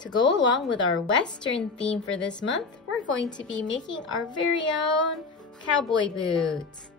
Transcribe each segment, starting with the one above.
To go along with our Western theme for this month, we're going to be making our very own cowboy boots.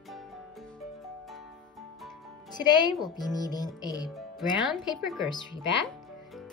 Today we'll be needing a brown paper grocery bag,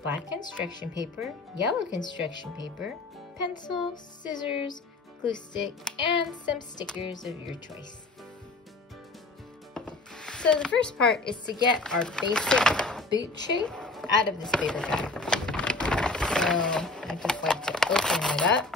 black construction paper, yellow construction paper, pencil, scissors, glue stick, and some stickers of your choice. So the first part is to get our basic boot shape out of this paper bag. So I just like to open it up.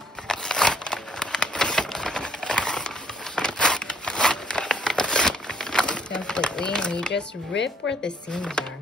completely and you just rip where the seams are.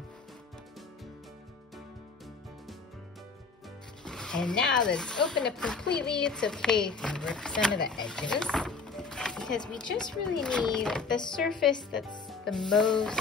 And now that it's opened up completely, it's okay if you rip some of the edges because we just really need the surface that's the most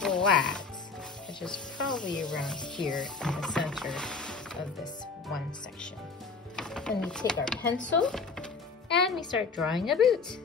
flat, which is probably around here in the center of this one section. Then we take our pencil and we start drawing a boot.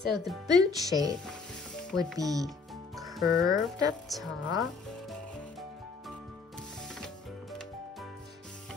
So the boot shape would be curved up top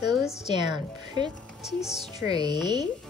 goes down pretty straight.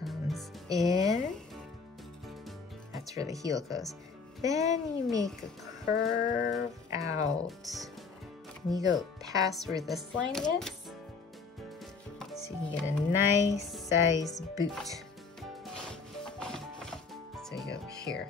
Comes in. That's where the heel goes. Then you make a curve out. And you go past where this line is. So you can get a nice size boot. So you go here.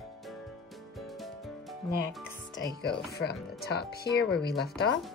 Next, I go from the top here where we left off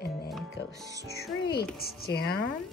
and then go straight down.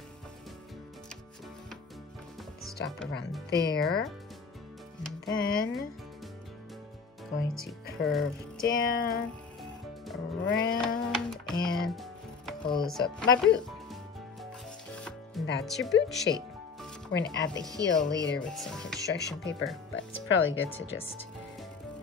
Stop around there. And then going to curve down, around, and close up my boot. And that's your boot shape. We're gonna add the heel later with some construction paper, but it's probably good to just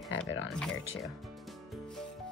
have it on here too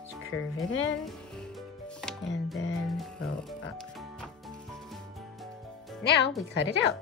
Just curve it in and then go up. Now we cut it out.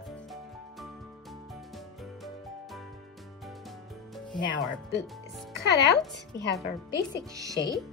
Now our boot is cut out. We have our basic shape.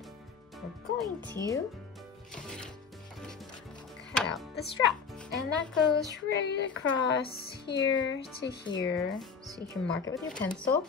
We're going to cut out the strap. And that goes right across here to here. So you can mark it with your pencil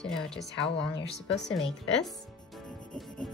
to know just how long you're supposed to make this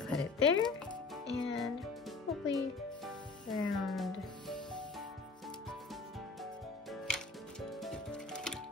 cut it there and probably around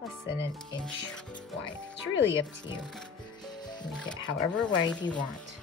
less than an inch wide. It's really up to you. Make it however wide you want.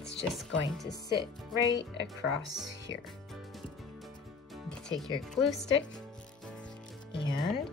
It's just going to sit right across here. You take your glue stick and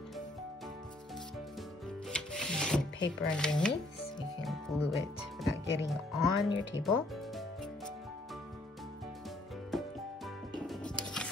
paper underneath so you can glue it without getting on your table.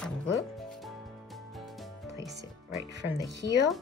Some glue. Place it right from the heel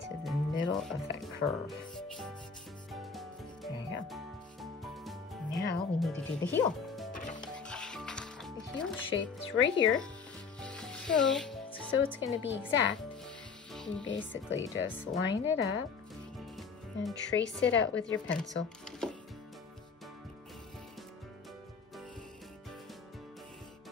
to the middle of that curve. We need to do the heel. The heel shape is right here. So, so it's going to be exact. You basically just line it up and trace it out with your pencil.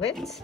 Glue it.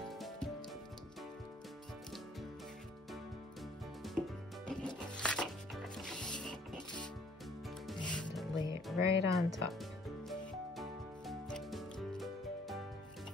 right on top.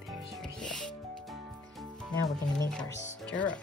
There's your heel. Now we're gonna make our stirrup.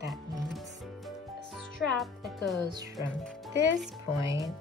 That means a strap that goes from this point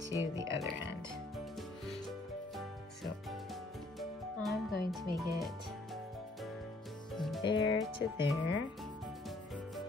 to the other end. Going to make it from there to there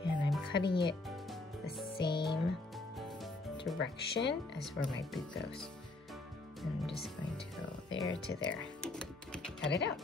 and I'm cutting it the same direction as where my boot goes. I'm just going to go there to there. Cut it out.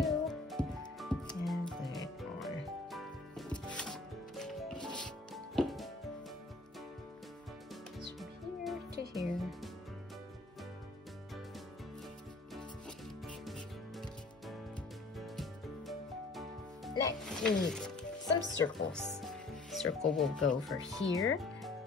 And glue it on. It's from here to here. Next, we need some circles. Circle will go over here,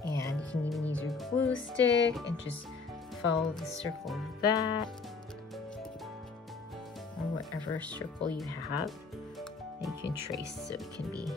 and you can even use your glue stick and just follow the circle of that, or whatever circle you have you can trace so it can be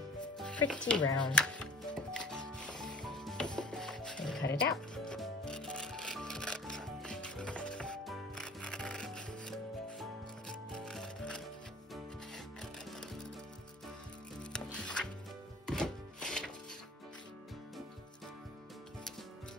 pretty round. And cut it out.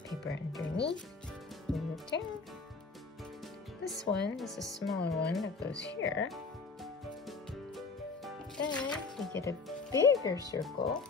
paper underneath, move it down. This one is a smaller one that goes here. Then we get a bigger circle.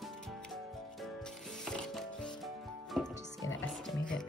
I'm just gonna estimate it.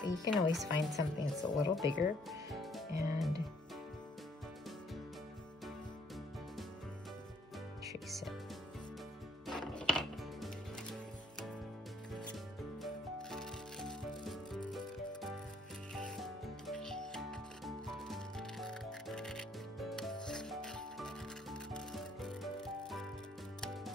But you can always find something that's a little bigger and trace it.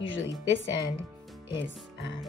Usually this end is um,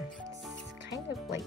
kind of like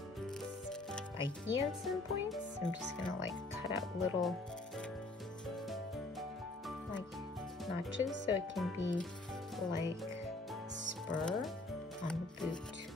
spiky at some points. I'm just gonna like cut out little like notches so it can be like spur on the boot.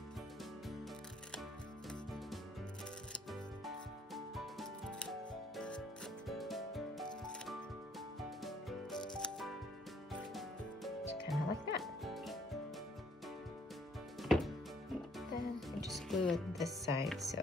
Glue it this side so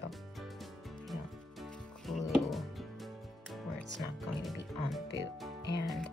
don't glue where it's not going to be on the boot and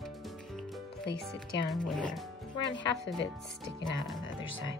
place it down where around half of it's sticking out on the other side.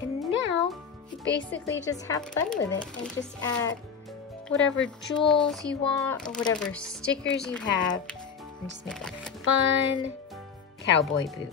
And now you basically just have fun with it and just add whatever jewels you want or whatever stickers you have and just make a fun cowboy boot.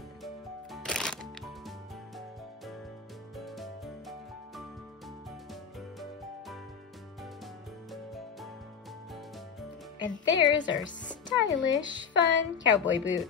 And there's our stylish, fun cowboy boot.